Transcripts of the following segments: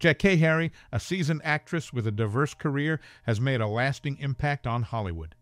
Jackée Harry, a seasoned actress with a diverse career, has made a lasting impact on Hollywood.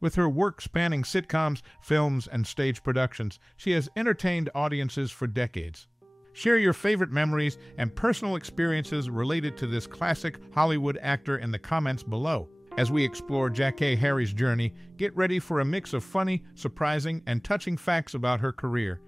With her work spanning sitcoms, films, and stage productions, she has entertained audiences for decades. Share your favorite memories and personal experiences related to this classic Hollywood actor in the comments below. As we explore Jackée Harry's journey, get ready for a mix of funny, surprising, and touching facts about her career.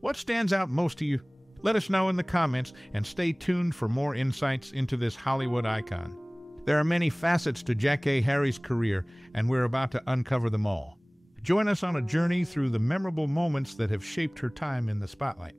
What stands out most to you? Let us know in the comments and stay tuned for more insights into this Hollywood icon. There are many facets to Jackée Harry's career, and we're about to uncover them all. Join us on a journey through the memorable moments that have shaped her time in the spotlight.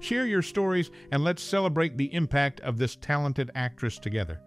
Share your stories and let's celebrate the impact of this talented actress together.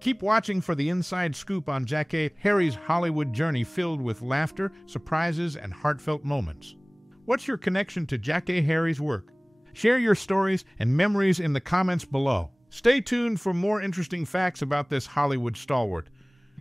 Keep watching for the inside scoop on Jackée Harry's Hollywood journey filled with laughter, surprises, and heartfelt moments. What's your connection to Jackée Harry's work? Share your stories and memories in the comments below. Stay tuned for more interesting facts about this Hollywood stalwart.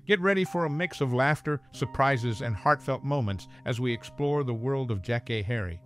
Get ready for a mix of laughter, surprises, and heartfelt moments as we explore the world of Jackée Harry.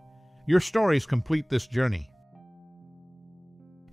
Your stories complete this journey.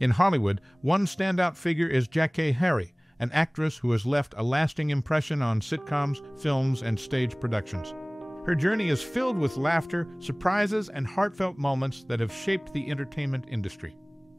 In Hollywood, one standout figure is Jackée Harry, an actress who has left a lasting impression on sitcoms, films, and stage productions. Her journey is filled with laughter, surprises, and heartfelt moments that have shaped the entertainment industry.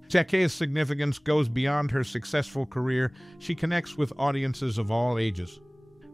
Jackée's significance goes beyond her successful career. She connects with audiences of all ages.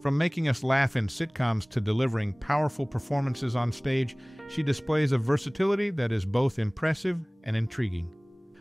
From making us laugh in sitcoms to delivering powerful performances on stage, she displays a versatility that is both impressive and intriguing.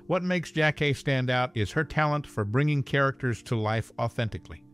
What makes Jackée stand out is her talent for bringing characters to life authentically.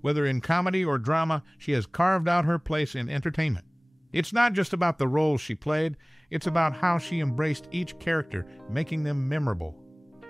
Whether in comedy or drama, she has carved out her place in entertainment. It's not just about the roles she played, it's about how she embraced each character, making them memorable.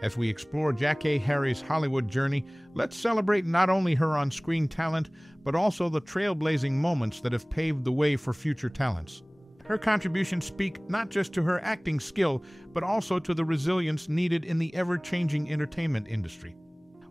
As we explore Jackée Harry's Hollywood journey, let's celebrate not only her on screen talent, but also the trailblazing moments that have paved the way for future talents. Her contributions speak not just to her acting skill, but also to the resilience needed in the ever changing entertainment industry.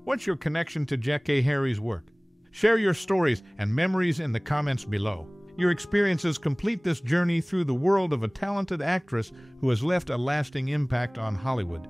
What's your connection to Jackée Harry's work? Share your stories and memories in the comments below. Your experiences complete this journey through the world of a talented actress who has left a lasting impact on Hollywood.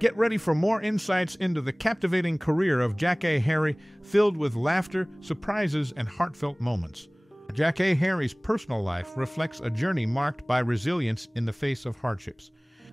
Get ready for more insights into the captivating career of Jackée Harry, filled with laughter, surprises, and heartfelt moments. Jackée Harry's personal life reflects a journey marked by resilience in the face of hardships.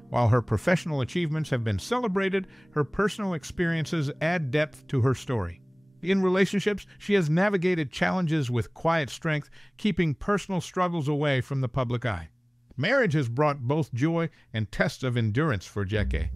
While her professional achievements have been celebrated, her personal experiences add depth to her story. In relationships, she has navigated challenges with quiet strength, keeping personal struggles away from the public eye. Marriage has brought both joy and tests of endurance for Jackée.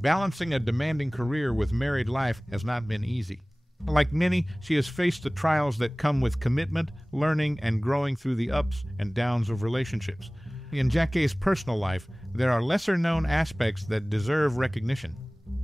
Balancing a demanding career with married life has not been easy. Like many, she has faced the trials that come with commitment, learning, and growing through the ups and downs of relationships. In Jackée's personal life, there are lesser known aspects that deserve recognition.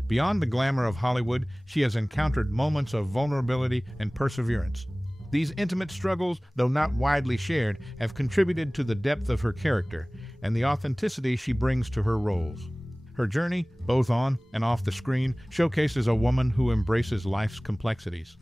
Beyond the glamour of Hollywood, she has encountered moments of vulnerability and perseverance. These intimate struggles, though not widely shared, have contributed to the depth of her character and the authenticity she brings to her roles. Her journey, both on and off the screen, showcases a woman who embraces life's complexities.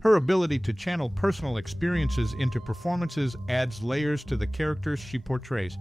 Her ability to channel personal experiences into performances adds layers to the characters she portrays,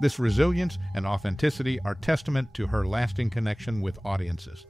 this resilience and authenticity are testament to her lasting connection with audiences.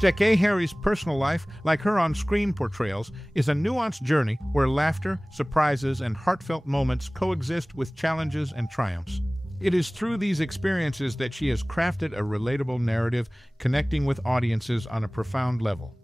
Jackée Harry's personal life, like her on screen portrayals, is a nuanced journey where laughter, surprises, and heartfelt moments coexist with challenges and triumphs. It is through these experiences that she has crafted a relatable narrative, connecting with audiences on a profound level.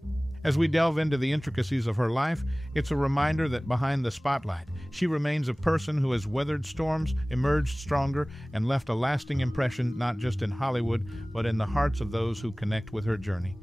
As we delve into the intricacies of her life, it's a reminder that behind the spotlight, she remains a person who has weathered storms, emerged stronger, and left a lasting impression not just in Hollywood, but in the hearts of those who connect with her journey.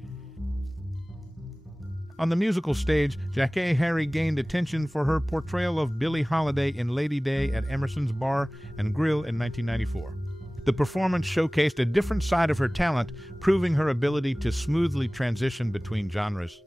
On the musical stage, Jackée Harry gained attention for her portrayal of Billie Holiday in Lady Day at Emerson's Bar and Grill in 1994. The performance showcased a different side of her talent, proving her ability to smoothly transition between genres.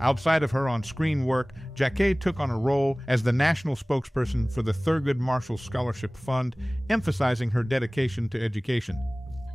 Outside of her on screen work, Jackée took on a role as the national spokesperson for the Thurgood Marshall Scholarship Fund, emphasizing her dedication to education.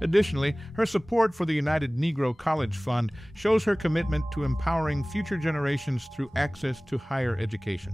Additionally, her support for the United Negro College Fund shows her commitment to empowering future generations through access to higher education.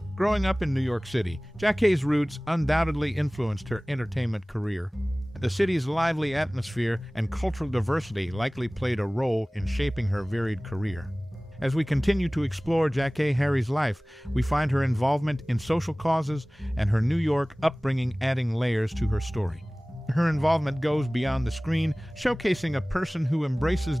Growing up in New York City, Jackée's roots undoubtedly influenced her entertainment career. The city's lively atmosphere and cultural diversity likely played a role in shaping her varied career. As we continue to explore Jackée Harry's life, we find her involvement in social causes and her New York upbringing adding layers to her story. Her involvement goes beyond the screen, showcasing a person who embraces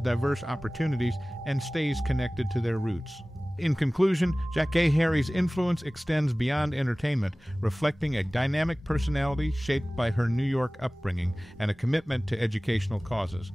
diverse opportunities and stays connected to their roots. In conclusion, Jackée Harry's influence extends beyond entertainment, reflecting a dynamic personality shaped by her New York upbringing and a commitment to educational causes.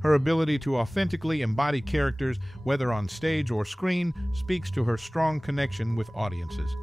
Her ability to authentically embody characters, whether on stage or screen, speaks to her strong connection with audiences.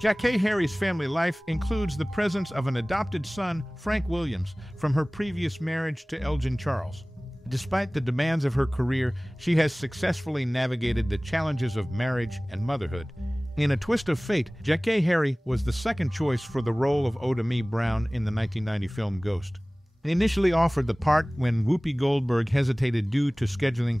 Jackée Harry's family life includes the presence of an adopted son, Frank Williams, from her previous marriage to Elgin Charles. Despite the demands of her career, she has successfully navigated the challenges of marriage and motherhood. In a twist of fate, Jackée Harry was the second choice for the role of Oda Mae Brown in the 1990 film Ghost. Initially offered the part when Whoopi Goldberg hesitated due to scheduling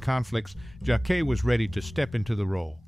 conflicts, Jackée was ready to step into the role.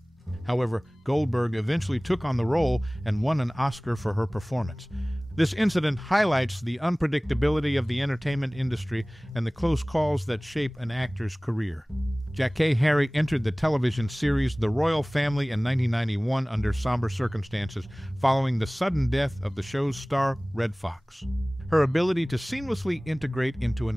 However, Goldberg eventually took on the role and won an Oscar for her performance. This incident highlights the unpredictability of the entertainment industry and the close calls that shape an actor's career. Jackée Harry entered the television series The Royal Family in 1991 under somber circumstances following the sudden death of the show's star, Redd Foxx. Her ability to seamlessly integrate into an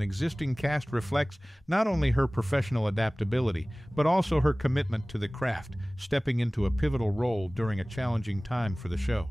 existing cast reflects not only her professional adaptability, but also her commitment to the craft, stepping into a pivotal role during a challenging time for the show.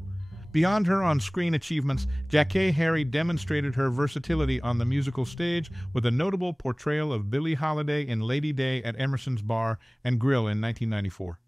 Beyond her on screen achievements, Jackée Harry demonstrated her versatility on the musical stage with a notable portrayal of Billie Holiday in Lady Day at Emerson's Bar and Grill in 1994.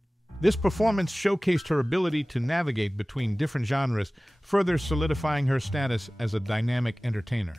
This performance showcased her ability to navigate between different genres, further solidifying her status as a dynamic entertainer.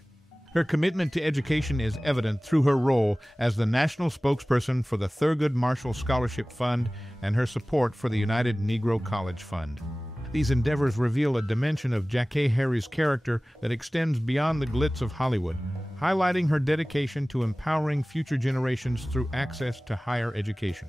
Her commitment to education is evident through her role as the national spokesperson for the Thurgood Marshall Scholarship Fund and her support for the United Negro College Fund. These endeavors reveal a dimension of Jackée Harry's character that extends beyond the glitz of Hollywood, highlighting her dedication to empowering future generations through access to higher education.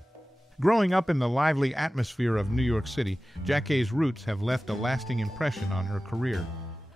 Growing up in the lively atmosphere of New York City, Jackée's roots have left a lasting impression on her career.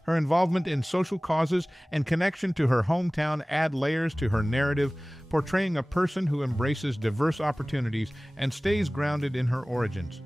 Her involvement in social causes and connection to her hometown add layers to her narrative, portraying a person who embraces diverse opportunities and stays grounded in her origins.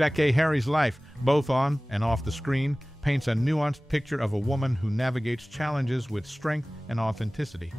Jackée Harry's life, both on and off the screen, paints a nuanced picture of a woman who navigates challenges with strength and authenticity.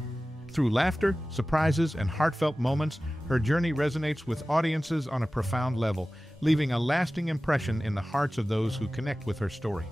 Through laughter, surprises, and heartfelt moments, her journey resonates with audiences on a profound level, leaving a lasting impression in the hearts of those who connect with her story.